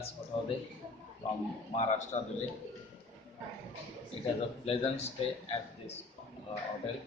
That's from Maharashtra, Delhi. It has a pleasant stay at this uh, hotel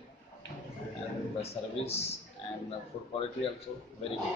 and the service and the food quality also very good.